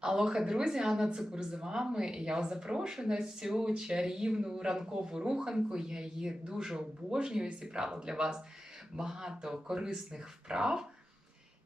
Алоха, друзі, Анна Цукур з вами. Я вас запрошую на цю чарівну ранкову руханку. Я її дуже обожнюю. Зібрала для вас багато корисних вправ.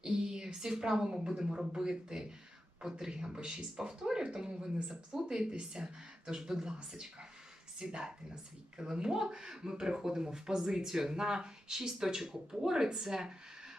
І всі вправи ми будемо робити по три або шість повторів, тому ви не заплутаєтеся. Тож, будь ласка, сідайте на свій килимок. Ми переходимо в позицію на шість точок опори. Це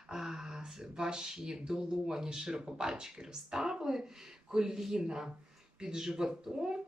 а, ваші долоні, широко пальчики розставили, коліна під животом,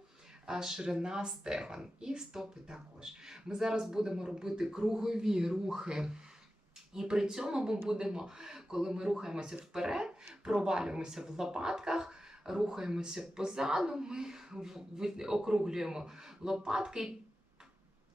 ширина стегон і стопи також. Ми зараз будемо робити кругові рухи. І при цьому ми будемо, коли ми рухаємося вперед, провалюємося в лопатках, рухаємося позаду, ми округлюємо лопатки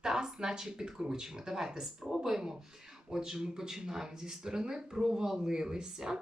таз, наче підкручуємо. Давайте спробуємо. Отже, ми починаємо зі сторони, провалилися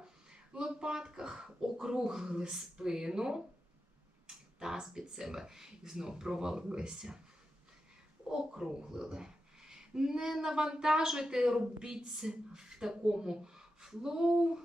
лопатках, округлили спину, таз під себе. І знову провалилися. Округлили. Не навантажуйте, робіть це в такому флоу.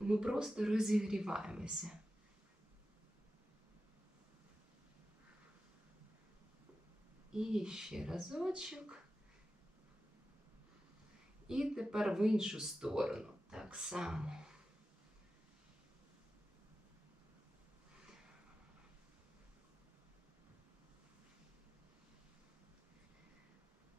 Ми просто розігріваємося. І ще разочок. І тепер в іншу сторону. Так само.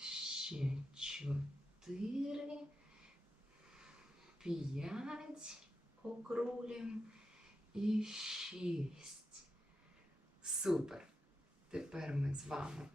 Ще чотири, п'ять округлюємо і шість. Супер. Тепер ми з вами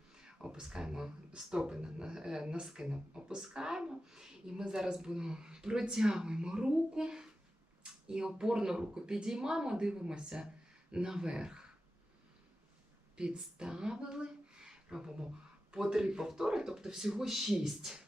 опускаємо стопи на, е, носки опускаємо. І ми зараз будемо протягуємо руку і опорну руку підіймаємо, дивимося наверх. Підставили, робимо по три повтори, тобто всього шість.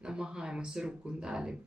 Намагаємося руку далі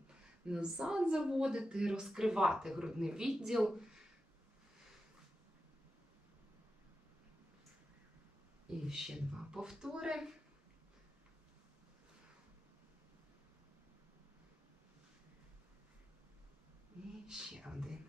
назад заводити, розкривати грудний відділ. І ще два повтори. І ще один.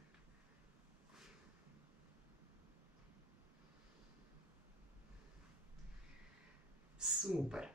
Супер.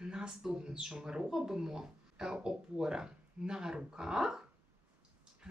Наступне, що ми робимо, е, опора на руках.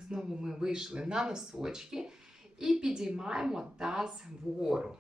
Знову ми вийшли на носочки і підіймаємо таз вгору.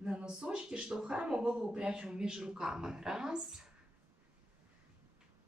На носочки штовхаємо голову прячемо між руками. Раз,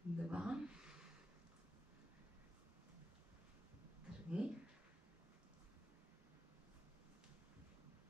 два, три,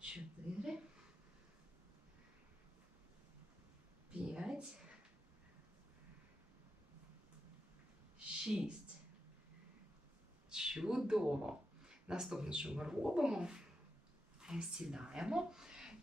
чотири, Шість. Чудово! Наступне, що ми робимо, е, сідаємо,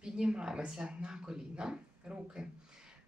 піднімаємося на коліна, руки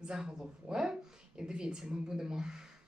за головою. І дивіться, ми будемо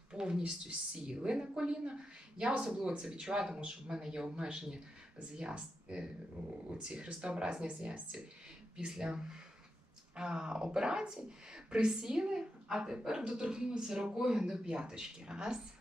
повністю сіли на коліна. Я особливо це відчуваю, тому що в мене є обмеження з'яз е, у цій хрестообразній зв'язці після а, операцій. Присіли, а тепер доторкнулися рукою до п'яточки. Раз.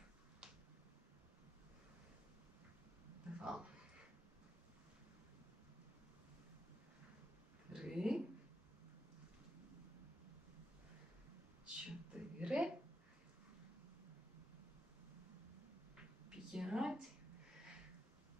5.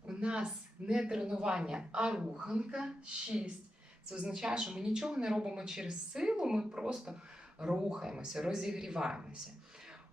У нас не тренування, а руханка 6. Це означає, що ми нічого не робимо через силу, ми просто рухаємося, розігріваємося.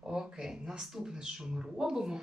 Окей, наступне, що ми робимо,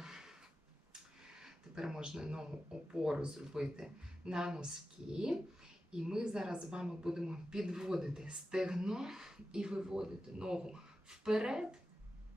тепер можна ногу опору зробити на носки. І ми зараз з вами будемо підводити стегно і виводити ногу вперед,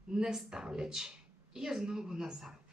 не ставлячи, і знову назад.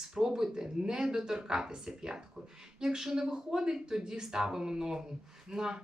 Спробуйте не доторкатися п'яткою. Якщо не виходить, тоді ставимо ногу на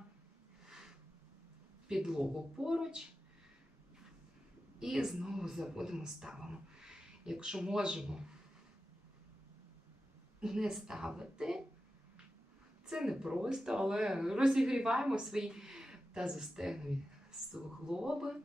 підлогу поруч. І знову заводимо, ставимо. Якщо можемо не ставити, це не просто, але розігріваємо свій та застегнуті суглоби.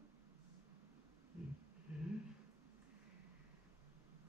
Мгм.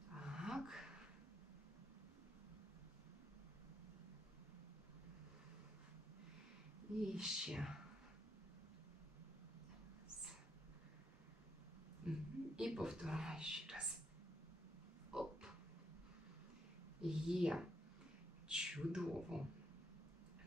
Так. І ще. І повторюємо ще раз. Оп. Є. Чудово.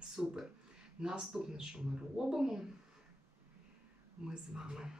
Супер. Наступне, що ми робимо, ми з вами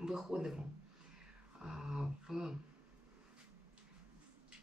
виходимо в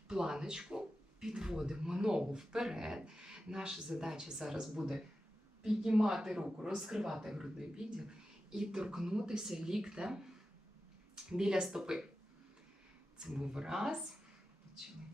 планочку, підводимо ногу вперед. Наша задача зараз буде піднімати руку, розкривати грудний відділ і торкнутися ліктем біля стопи. Це був раз. Почали.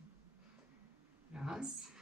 Раз.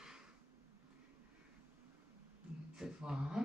Два.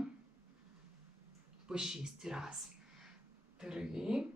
По шість раз. Три.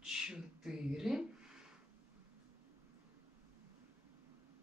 Чотири.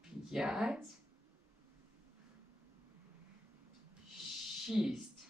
П'ять. Шість.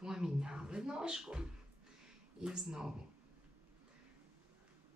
Поміняли ножку. І знову.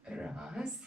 Раз.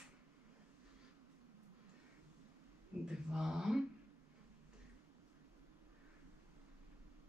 Два.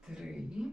Три.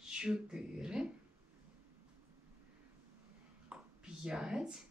Чотири. П'ять.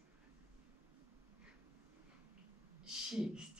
Шість.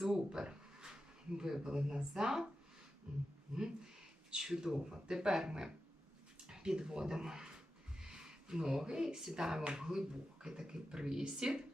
Супер. Вивели назад. Чудово. Тепер ми підводимо ноги, сідаємо в глибокий такий присід.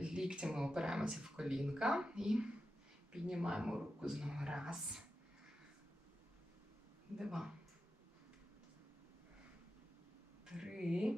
Ліктями опираємося в колінка і піднімаємо руку знову. Раз. Два. Три.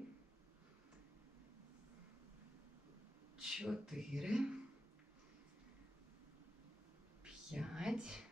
Чотири. П'ять.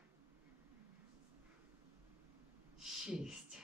Шість.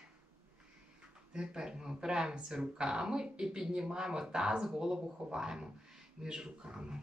Тепер ми опираємося руками і піднімаємо таз, голову ховаємо між руками.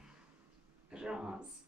Раз.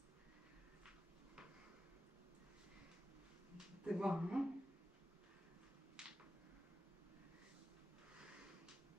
Два.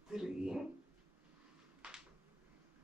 Три.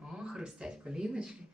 О, хрустять коліночки.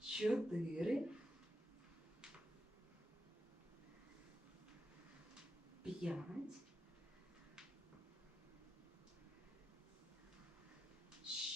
Чотири. П'ять.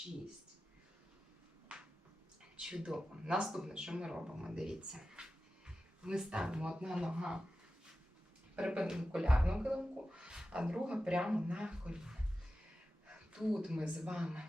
Шість. Чудово. Наступне, що ми робимо, дивіться. Ми ставимо одна нога перпендикулярно килимку, а друга прямо на коліно. Тут ми з вами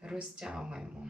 розтягуємо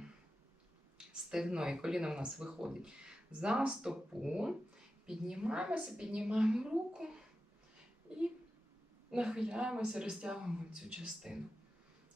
стегно і коліно у нас виходить за стопу. Піднімаємося, піднімаємо руку і нахиляємося, розтягуємо цю частину.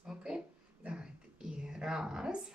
Окей? Давайте. І раз.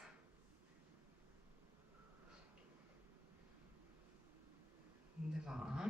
Два.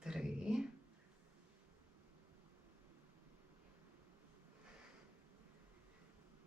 Три.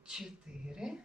Чотири.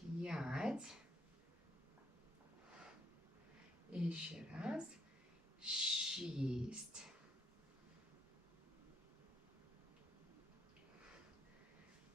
П'ять. І ще раз. Шість.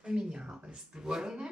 Поміняли сторони.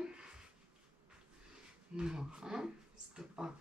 Нога, стопа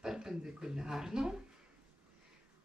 перпендикулярно.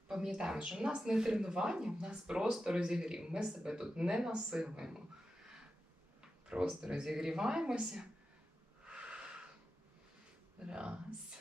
Пам'ятаємо, що в нас не тренування, в нас просто розігрів. Ми себе тут не насилуємо. Просто розігріваємося. Раз.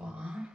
Два.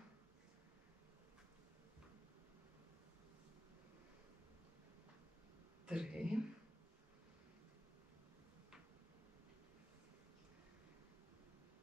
Три.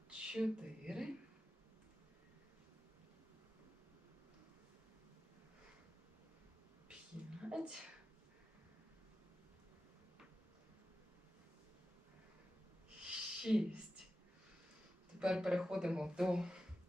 Чотири. П'ять. Шість. Тепер переходимо до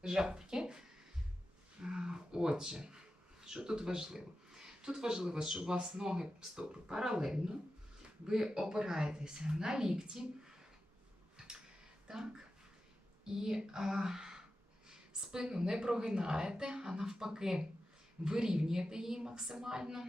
жабки. Отже, що тут важливо? Тут важливо, щоб у вас ноги стопи паралельно. Ви опираєтеся на лікті. Так. І а, спину не прогинаєте, а навпаки, вирівнюєте її максимально.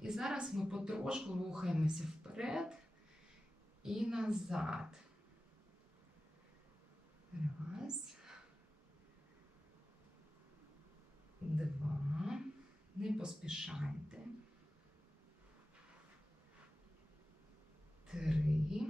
І зараз ми потрошку рухаємося вперед і назад. Раз. Два. Не поспішайте. Три.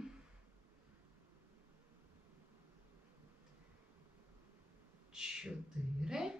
Чотири.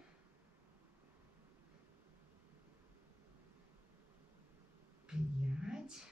П'ять.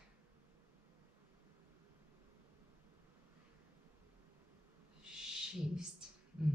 Шість. Угу.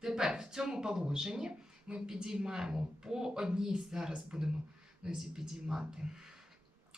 Тепер в цьому положенні ми підіймаємо по одній. Зараз будемо нозі підіймати.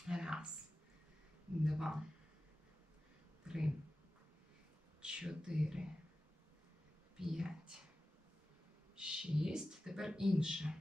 Раз, два, три, чотири, п'ять, шість. Тепер інше.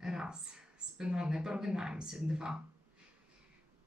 Раз. Спина не прогинаємося. Два,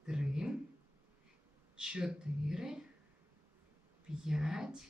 три, чотири, п'ять,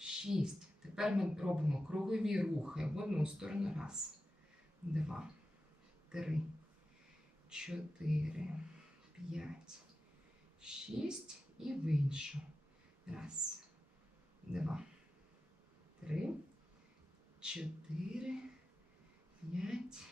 шість. Тепер ми робимо кругові рухи в одну сторону. Раз, два, три, чотири, п'ять, шість і в іншу. Раз, два, три, чотири, п'ять,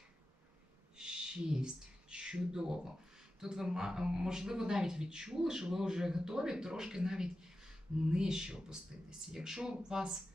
шість. Чудово. Тут ви, можливо, навіть відчули, що ви вже готові трошки навіть нижче опуститися. Якщо у вас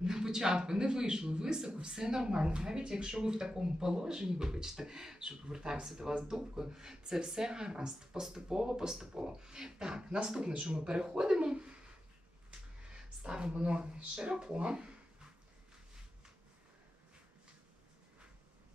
на початку не вийшло високо, все нормально. Навіть якщо ви в такому положенні, вибачте, що повертаємося до вас дубкою, це все гаразд. Поступово, поступово. Так, наступне, що ми переходимо, ставимо ноги широко.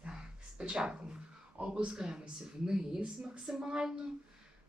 Так, спочатку опускаємося вниз максимально,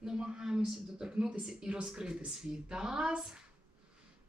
намагаємося доторкнутися і розкрити свій таз.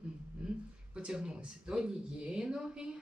Угу. Потягнулися до однієї ноги.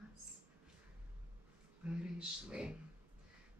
Раз. Перейшли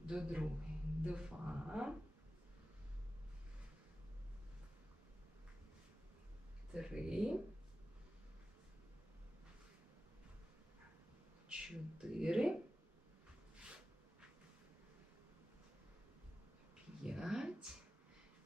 до другої. Два. Три. Чотири. П'ять.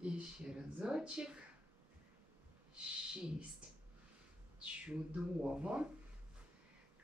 І ще разочок. Шість. Чудово.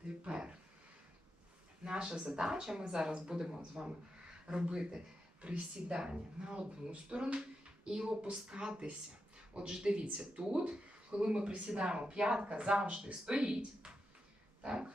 Тепер наша задача, ми зараз будемо з вами робити присідання на одну сторону і опускатися. Отже, дивіться, тут, коли ми присідаємо, п'ятка завжди стоїть. Так,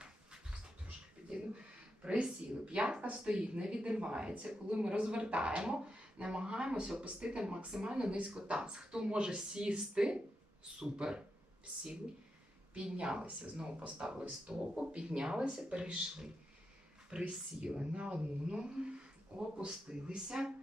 трошки підійду. Присіли. П'ятка стоїть, не відривається. Коли ми розвертаємо, намагаємося опустити максимально низько таз. Хто може сісти, супер, сіли. Піднялися, знову поставили стопу, піднялися, перейшли. Присіли на одну ногу, опустилися.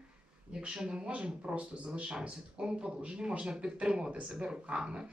Якщо не можемо, просто залишаємося в такому положенні. Можна підтримувати себе руками.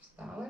Встали.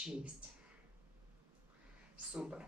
6. Супер.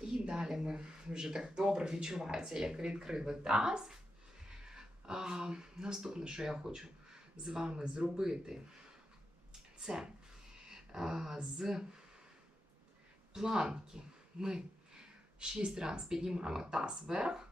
І далі ми вже так добре відчувається, як відкрили таз. А, Наступне, що я хочу з вами зробити, це а, з планки ми 6 разів піднімаємо таз вверх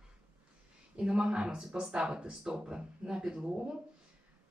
і намагаємося поставити стопи на підлогу.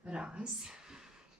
Раз.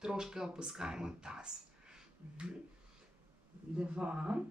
Трошки опускаємо таз. Два.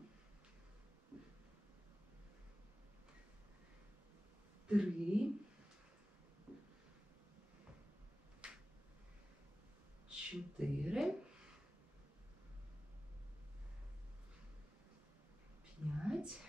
Три. Чотири. П'ять.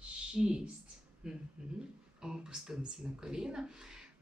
Шість. Опустилися на коліна.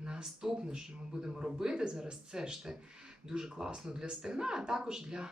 Наступне, що ми будемо робити зараз, це ж те дуже класно для стегна, а також для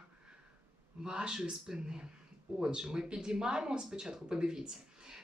вашої спини. Отже, ми підіймаємо спочатку, подивіться,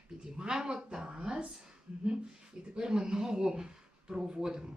підіймаємо таз. Угу. І тепер ми ногу проводимо.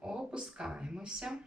Опускаємося,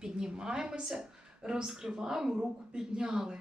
піднімаємося, розкриваємо, руку підняли.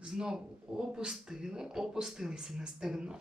Знову опустили, опустилися на стегно.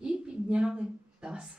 І підняли таз.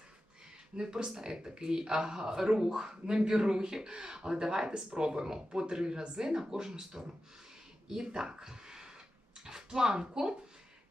Непростий такий ага, рух, набір рухів. Але давайте спробуємо по три рази на кожну сторону. І так, в планку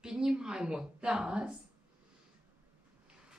піднімаємо таз,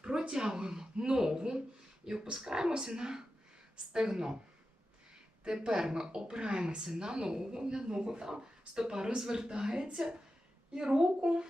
протягуємо ногу і опускаємося на стегно. Тепер ми опираємося на ногу, на ногу там стопа розвертається і руку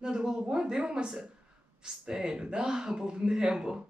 над головою дивимося в стелю да? або в небо.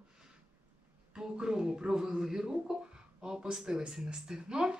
По кругу провели руку, опустилися на стегно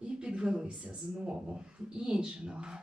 і підвелися знову. Інша нога.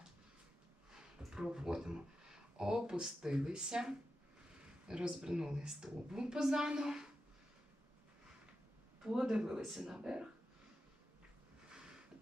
Проводимо. Опустилися, розвернули стопу позаду, подивилися наверх,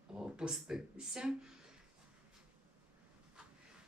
опустилися.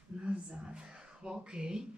Назад. Окей.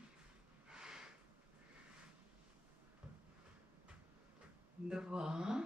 Два.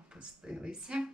Опустилися.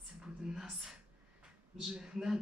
Це буде у нас вже д-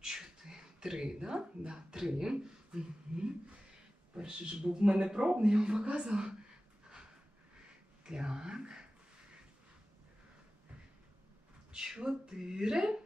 чотири, три, да? Да, три. Угу. Перший ж був в мене пробний, я вам показувала. Так. Чотири.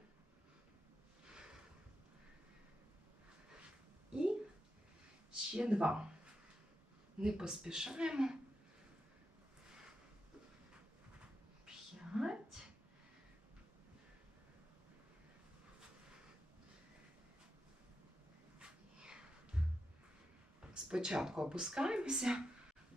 І ще два. Не поспішаємо. П'ять. Спочатку опускаємося,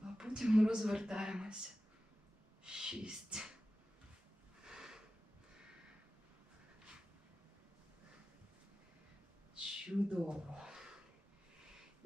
а потім розвертаємося. Шість. Чудово.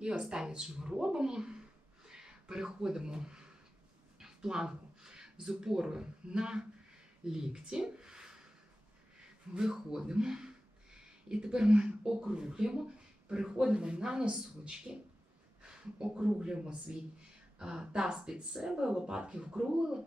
І останнє, що ми робимо, переходимо в планку з опорою на лікті, виходимо. І тепер ми округлюємо, переходимо на носочки, округлюємо свій таз під себе, лопатки округлили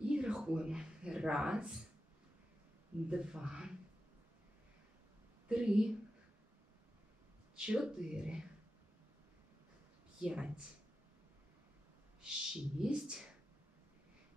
і рахуємо. Раз, два, три, чотири, п'ять, шість,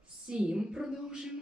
сім. Продовжуємо.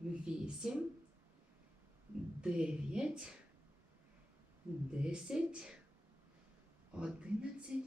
Вісім, дев'ять, десять, одинадцять,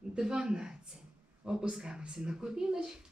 дванадцять. Опускаємося на коліночки.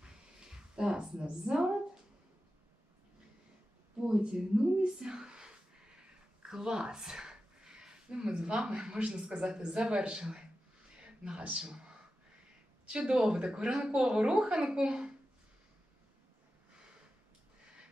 Таз назад. Потягнулися. Клас! Ну, ми з вами, можна сказати, завершили нашу чудову таку ранкову руханку.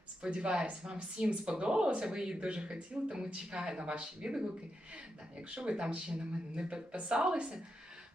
Сподіваюсь, вам всім сподобалося, ви її дуже хотіли, тому чекаю на ваші відгуки. Так, якщо ви там ще на мене не підписалися,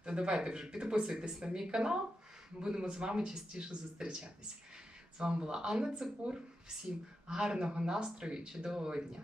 то давайте вже підписуйтесь на мій канал. Будемо з вами частіше зустрічатися. З вами була Анна Цикур. Всім гарного настрою і чудового дня!